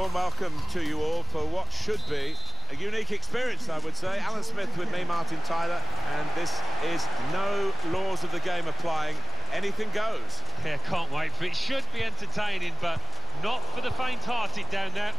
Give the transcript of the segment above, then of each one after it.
Warm welcome to you all for what should be a unique experience, I would say. Alan Smith with me, Martin Tyler, and this is no laws of the game applying. Anything goes. Yeah, can't wait for it. Should be entertaining, but not for the faint-hearted down there.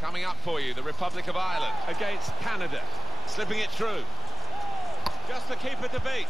Coming up for you, the Republic of Ireland against Canada. Slipping it through. Just the keeper to beat.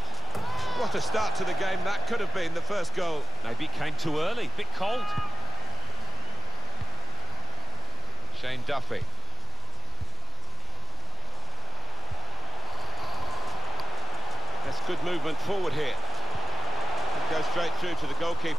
What a start to the game. That could have been the first goal. Maybe it came too early. Bit cold. Shane Duffy. That's good movement forward here. And goes straight through to the goalkeeper.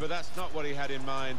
But that's not what he had in mind.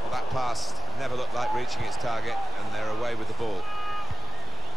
Well, that pass never looked like reaching its target, and they're away with the ball.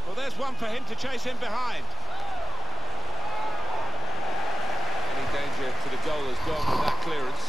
Well, there's one for him to chase in behind. Any danger to the goal has gone with that clearance.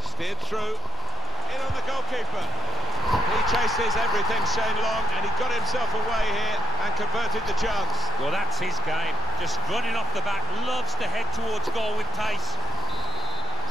Steered through, in on the goalkeeper. He chases everything, Shane Long, and he got himself away here and converted the chance. Well, that's his game. Just running off the back, loves to head towards goal with pace.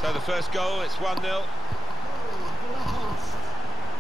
So the first goal, it's 1-0.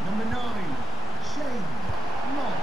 Number nine, Shane Long.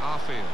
Arfield.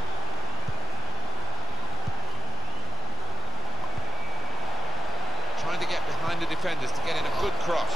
Trying to get behind the defenders to get in a good cross.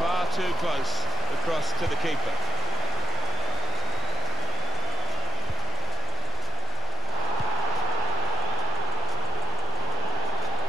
Far too close, the cross to the keeper.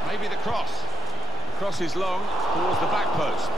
Maybe the cross. The cross is long towards the back post.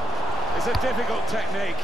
It's a difficult technique,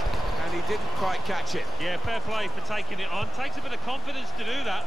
and he didn't quite catch it. Yeah, fair play for taking it on. Takes a bit of confidence to do that.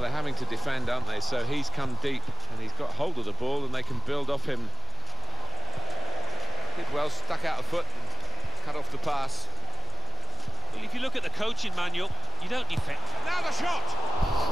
Well, they're having to defend, aren't they? So he's come deep, and he's got hold of the ball, and they can build off him. Did well, stuck out a foot, and cut off the pass. Well, if you look at the coaching manual, you don't defend. Now the shot!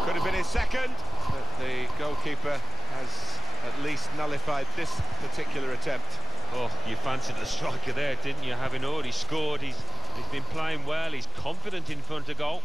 Could have been his second, but the goalkeeper has at least nullified this particular attempt. Oh, you fancied the striker there, didn't you? Having already scored, he's he's been playing well. He's confident in front of goal.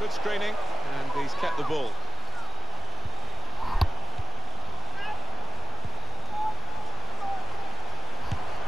Good screening, and he's kept the ball.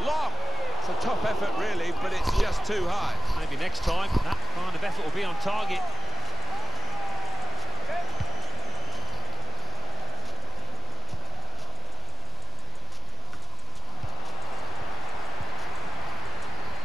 Long! It's a top effort, really, but it's just too high. Maybe next time that kind of effort will be on target.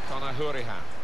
Conor Hourihane.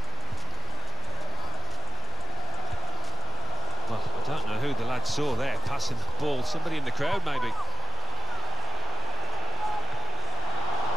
Well, I don't know who the lad saw there passing the ball. Somebody in the crowd, maybe.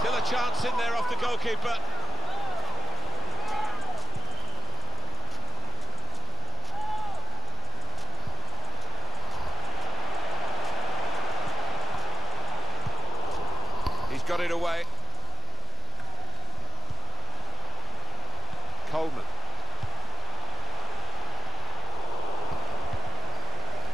Still a chance in there off the goalkeeper. He's got it away. Coleman.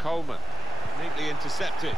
Coleman, neatly intercepted.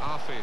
Arfield.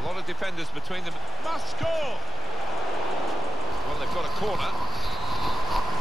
A lot of defenders between them. Must score! Well, they've got a corner.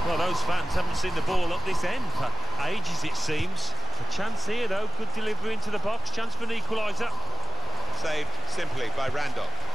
Well, those fans haven't seen the ball up this end for ages, it seems. A chance here, though. Good delivery into the box. Chance for an equaliser. Saved simply by Randolph.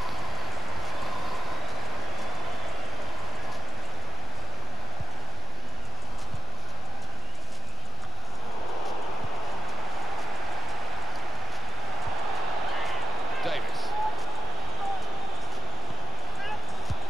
Davis.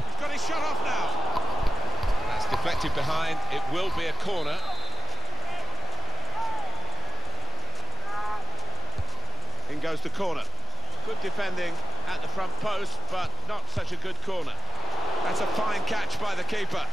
He's got his shot off now. That's deflected behind. It will be a corner. In goes the corner. Good defending at the front post, but not such a good corner. That's a fine catch by the keeper.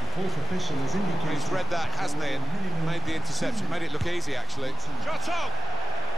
The fourth official has indicated... He's read that, hasn't he? And made the interception, made it look easy, actually. Shot on!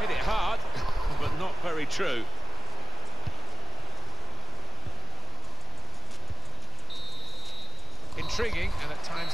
Hit it hard, but not very true. intriguing and at times...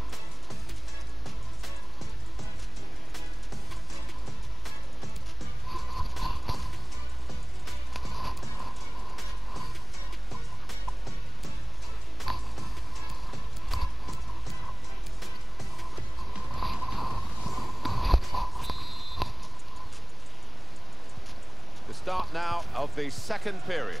start now of the second period.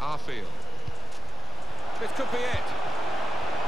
Arfield. This could be it.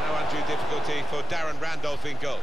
No undue difficulty for Darren Randolph in goal.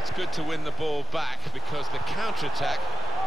It's good to win the ball back because the counter-attack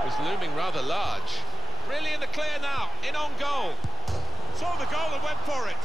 was looming rather large. Really in the clear now, in on goal. Saw the goal and went for it.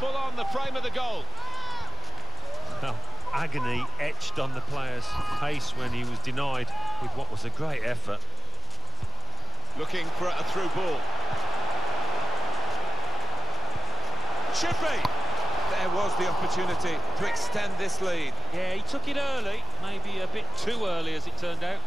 Full on the frame of the goal. Well, agony etched on the player's face when he was denied with what was a great effort. Looking for a through ball. Should be. There was the opportunity to extend this lead. Yeah, he took it early, maybe a bit too early as it turned out.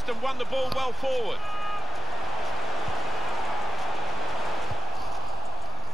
Preston won the ball well forward.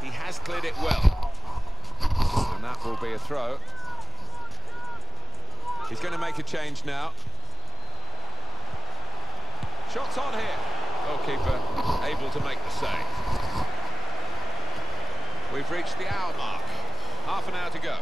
He has cleared it well. And that will be a throw. He's going to make a change now. Shots on here. Goalkeeper able to make the save. We've reached the hour mark. Half an hour to go.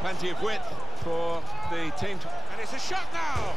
Plenty of width for the team. To... And it's a shot now!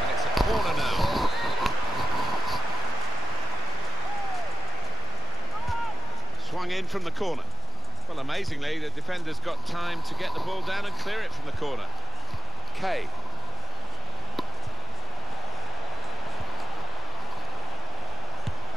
And it's a corner now. Swung in from the corner. Well, amazingly, the defender's got time to get the ball down and clear it from the corner. Kay.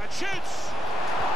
And shoots!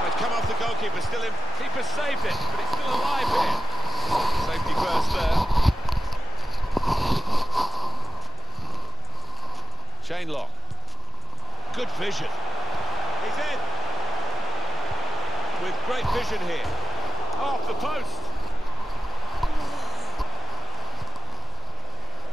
It's come off the goalkeeper, still in. Keeper saved it, but it's still alive here. Safety first there. Shane Long. Good vision. He's in. With great vision here. Off the post.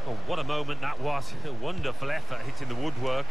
Oh, what a moment that was. A wonderful effort hitting the woodwork.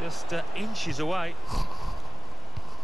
Just uh, inches away.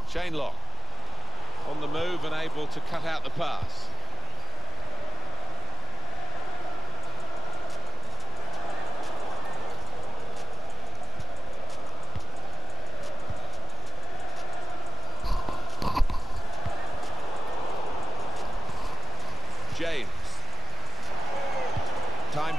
Shane Long. On the move and able to cut out the pass.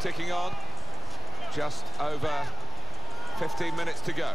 Ticking on. Just over 15 minutes to go.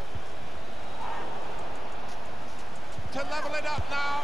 To level it up now.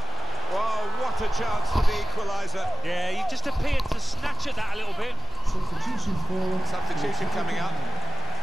Well, what a chance for the equaliser. Yeah, he just appeared to snatch at that a little bit. Substitution for... Substitution coming up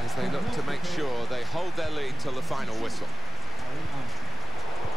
as they look to make sure they hold their lead till the final whistle.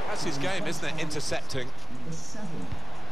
That's his game, isn't it? Intercepting. Number seven,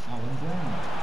Alan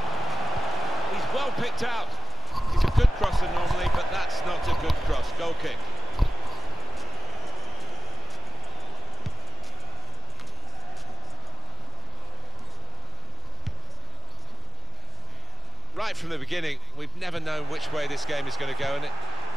well picked out. He's a good crosser normally, but that's not a good cross. Goal kick. Right from the beginning, we've never known which way this game is going to go, and it,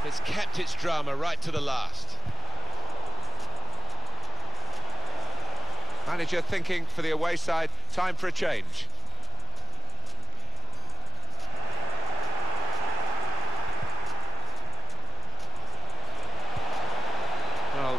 it's kept its drama right to the last. Manager thinking for the away side, time for a change.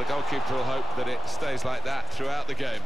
The goalkeeper will hope that it stays like that throughout the game.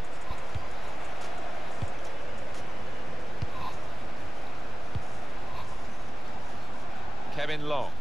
Kevin Long.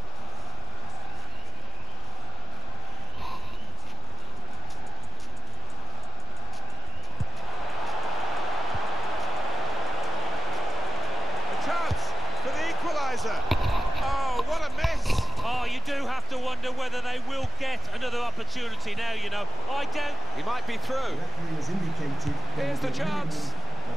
Wonder whether they will get another opportunity now, you know. I don't... He might be through. The referee has indicated there Here's the be a minimum chance.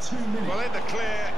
of Two minutes. Well, in the clear,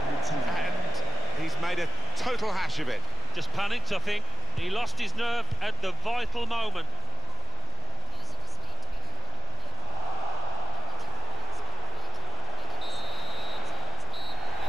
and he's made a total hash of it. Just panicked, I think. He lost his nerve at the vital moment.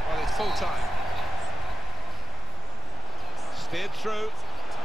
Well, it's full time. Steered through,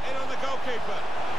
in on the goalkeeper.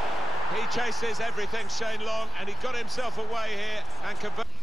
He chases everything, Shane Long, and he got himself away here and converted.